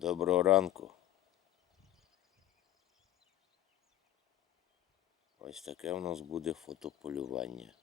Доброго ранку. Ось таке у нас буде фотополювання.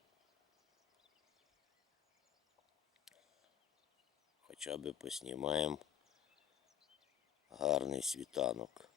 Хоча би поснімаємо гарний світанок.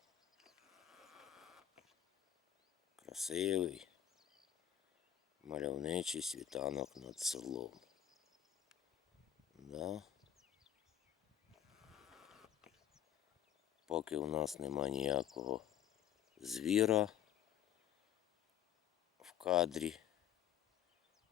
Красивий, мальовничий світанок над селом. Да? Поки у нас нема ніякого звіра в кадрі,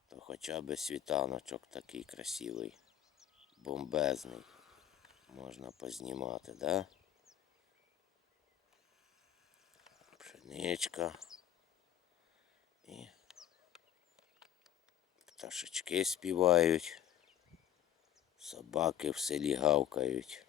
то хоча б світаночок такий красивий, бомбезний. Можна познімати, да? Пшеничка. І пташечки співають, собаки в селі гавкають.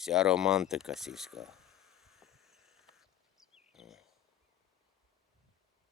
Вся романтика сільська.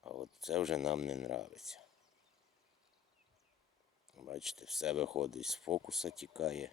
А от це вже нам не нравиться. Бачите, все виходить з фокуса тікає.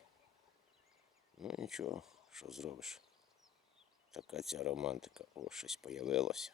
Ну нічого, що зробиш. Така ця романтика. О, щось появилося.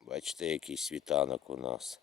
Бачите, який світанок у нас.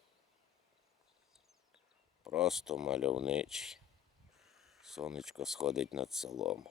Просто мальовничий. Сонечко сходить над селом.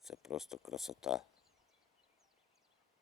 Це просто красота.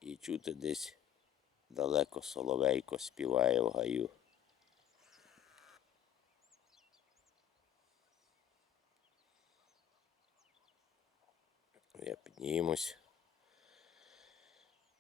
І чути десь далеко соловейко співає в гаю. Я піднімусь.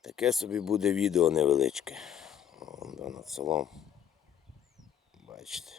Таке собі буде відео невеличке. Вон над селом. Бачите.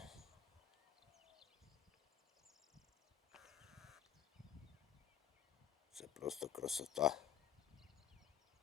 Це просто красота.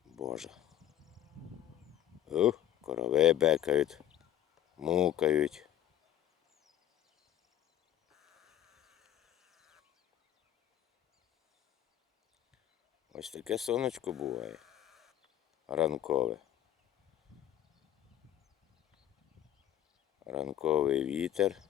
Боже. Ух, корови бекають, мукають. Ось таке сонечко буває. Ранкове. Ранковий вітер.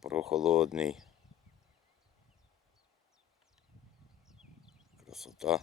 Прохолодний. Красота.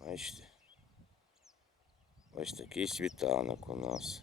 Бачите? Ось такий світанок у нас.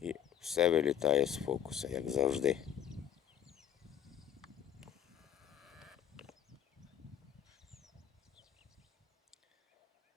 І все вилітає з фокуса, як завжди.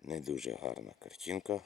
Не дуже гарна картинка.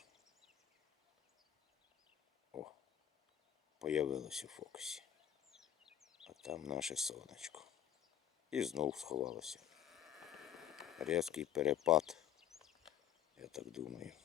О, появилось у фокусі. А там наше сонечко. І знов сховалося. Різкий перепад, я так думаю.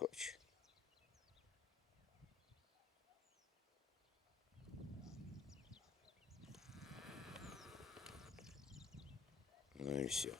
Не хоче. Ну і все.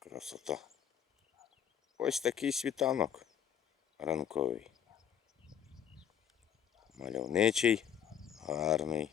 Красота. Ось такий світанок ранковий. Мальовничий, гарний.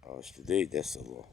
А ось туди йде село.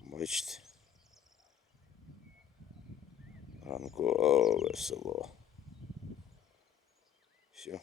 Бачите. Ранкове село. Все.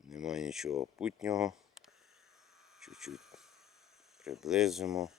Нема нічого путнього. Чуть-чуть приблизимо.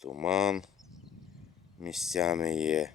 Туман місцями є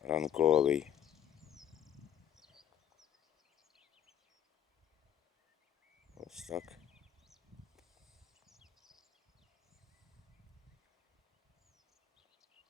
ранковий. Ось так.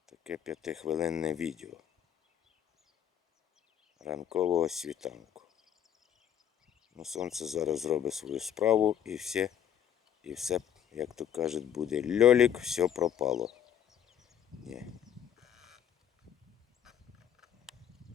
Таке п'ятихвилинне відео ранкового світанку. Ну, сонце зараз зробить свою справу і все, і все, як то кажуть, буде льолік, все пропало. Ні.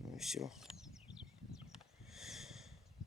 Ну і все.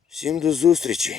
Всім до зустрічі.